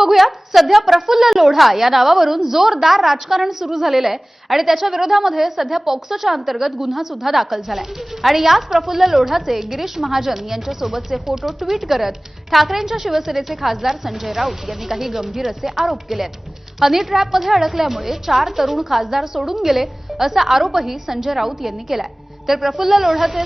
बघूयात. सध्या प्रफुल्ल लोढा या नावावरून जोरदार राजकारण सुरू झालेलं आहे. आणि त्याच्या विरोधामध्ये सध्या पॉक्सोच्या अंतर्गत गुन्हा सुद्धा दाखल झालाय. आणि याच प्रफुल्ल लोढाचे गिरीश महाजन यांच्या सोबतचे फोटो ट्विट करत ठाकरेंच्या शिवसेनेचे खासदार संजय राऊत यांनी काही गंभीर असे आरोप केले आहेत. हनी ट्रॅपमध्ये अडकल्यामुळे चार तरुण खासदार सोडून गेले असा आरोपही संजय राऊत यांनी केलाय. तर प्रफुल्ल लोढाचे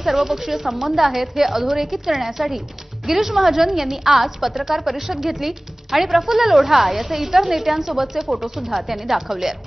सर्वपक्षीय संबंध आहेत हे अधोरेखित करण्यासाठी गिरीश महाजन यांनी आज पत्रकार परिषद घेतली. आणि प्रफुल्ल लोढा याचे इतर नेत्यांसोबतचे फोटो सुद्धा त्यांनी दाखवले आहेत.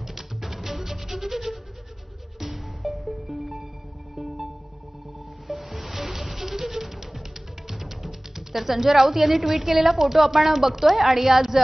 तर संजय राऊत यांनी ट्विट केलेला फोटो आपण बघतोय आणि आज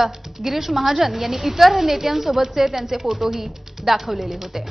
गिरीश महाजन यांनी इतर नेत्यांसोबतचे त्यांचे फोटोही दाखवलेले होते.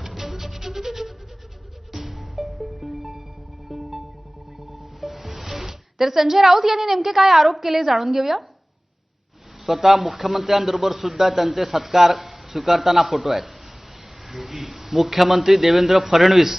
तर संजय राऊत यांनी नेमके काय आरोप केले जाणून घेऊया. स्वतः मुख्यमंत्र्यांबरोबर सुद्धा त्यांचे सत्कार स्वीकारताना फोटो आहेत. मुख्यमंत्री देवेंद्र फडणवीस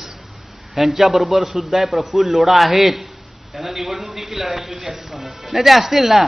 यांच्याबरोबर सुद्धा प्रफुल्ल लोढा आहेत. नाही ते असतील ना.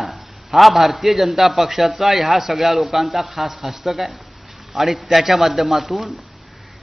हा भारतीय जनता पक्षाचा ह्या सगळ्या लोकांचा खास हस्तक आहे. आणि त्याच्या माध्यमातून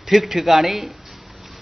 ठिकठिकाणी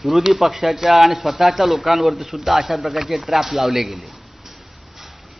विरोधी पक्षाच्या आणि स्वतःच्या लोकांवरती सुद्धा अशा प्रकारचे ट्रॅप लावले गेले.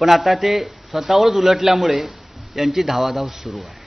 पण आता ते स्वतःवरच उलटल्यामुळे यांची धावाधाव सुरू आहे.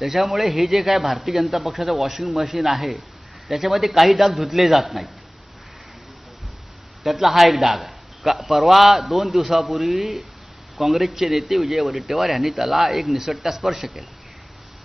त्याच्यामुळे हे जे काय भारतीय जनता पक्षाचं वॉशिंग मशीन आहे त्याच्यामध्ये काही डाग धुतले जात नाहीत. त्यातला हा एक डाग आहे. का परवा दोन दिवसापूर्वी काँग्रेसचे नेते विजय वडेट्टीवार यांनी त्याला एक निसटता स्पर्श केला.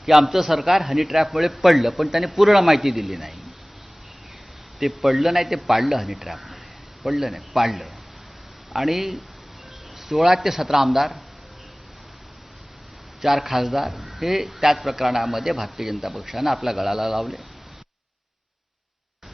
की आमचं सरकार हनी ट्रॅपमुळे पडलं पण त्याने पूर्ण माहिती दिली नाही. ते पडलं नाही ते पाडलं हनी ट्रॅपमुळे पडलं नाही पाडलं. आणि सोळा ते सतरा आमदार चार खासदार हे त्याच प्रकरणामध्ये भारतीय जनता पक्षानं आपल्या गळाला लावले.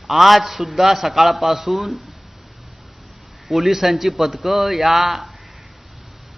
आज सुद्धा सकाळपासून पोलिसांची पथकं या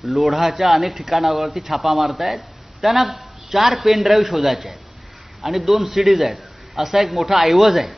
लोढाच्या अनेक ठिकाणावरती छापा मारत आहेत त्यांना चार पेन ड्राईव्ह शोधायचे आहेत आणि दोन सीडीज आहेत. असा एक मोठा ऐवज आहे.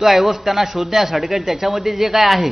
तो ऐवज त्यांना शोधण्यासाठी कारण त्याच्यामध्ये जे काय आहे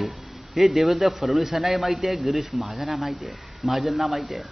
हे देवेंद्र फडणवीसांनाही माहिती आहे गिरीश महाजनांना माहिती आहे महाजनांना माहिती आहे.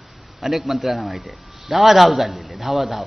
अनेक मंत्र्यांना माहिती आहे. धावाधाव झालेली आहे धावाधाव.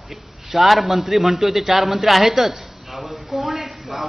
चार मंत्री म्हणतोय ते चार मंत्री आहेतच.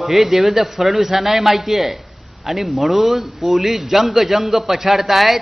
हे देवेंद्र फडणवीसांनाही माहिती आहे. आणि म्हणून पोलीस जंग जंग पछाडतायत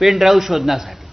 पेन ड्राईव्ह शोधण्यासाठी.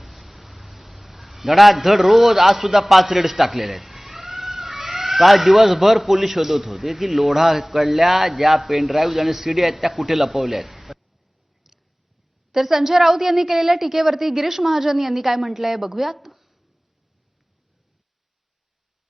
धडाधड रोज आज सुद्धा पाच रेड्स टाकलेले आहेत. काल दिवसभर पोलीस शोधत होते की लोढाकडल्या ज्या पेन ड्राईव्ह आणि सीडी आहेत त्या कुठे लपवल्या आहेत? तर संजय राऊत यांनी केलेल्या टीकेवरती गिरीश महाजन यांनी काय म्हटलंय बघूयात.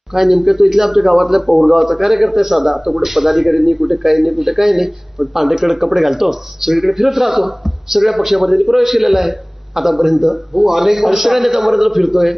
काय नेमकं तो इथल्या आमच्या गावातल्या पौरगावाचा कार्यकर्ता आहे साधा. तो कुठे पदाधिकारी नाही कुठे काही नाही कुठे काही नाही. पण पांढरेकडे कपडे घालतो सगळीकडे फिरत राहतो. सगळ्या पक्षामध्ये त्यांनी प्रवेश केलेला आहे आतापर्यंत. हो अनेक सगळ्या नेत्यांपर्यंत फिरतोय.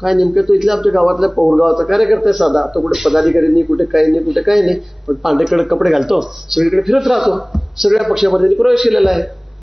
काय नेमकं तो इथल्या आमच्या गावातल्या पौरगावाचा कार्यकर्ता आहे साधा. तो कुठे पदाधिकारी नाही कुठे काही नाही कुठे काही नाही. पण पांढरेकडे कपडे घालतो सगळीकडे फिरत राहतो. सगळ्या पक्षामध्ये त्यांनी प्रवेश केलेला आहे.